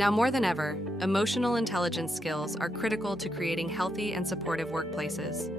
Now more than ever, emotional intelligence skills are critical to creating healthy and supportive workplaces.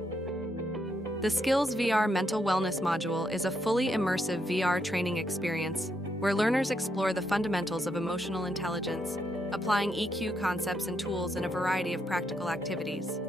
The Skills VR Mental Wellness module is a fully immersive VR training experience where learners explore the fundamentals of emotional intelligence, applying EQ concepts and tools in a variety of practical activities.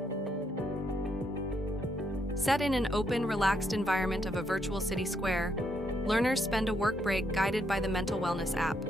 Set in an open, relaxed environment of a virtual city square, learners spend a work break guided by the Mental Wellness app,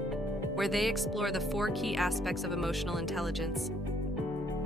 where they explore the four key aspects of emotional intelligence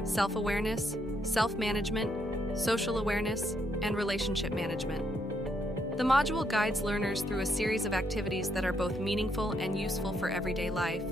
self awareness, self management, social awareness, and relationship management. The module guides learners through a series of activities that are both meaningful and useful for everyday life,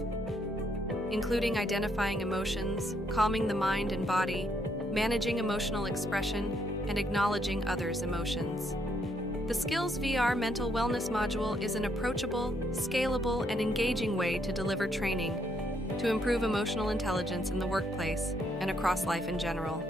including identifying emotions, calming the mind and body, managing emotional expression, and acknowledging others' emotions. The Skills VR Mental Wellness module is an approachable, scalable, and engaging way to deliver training to improve emotional intelligence in the workplace and across life in general.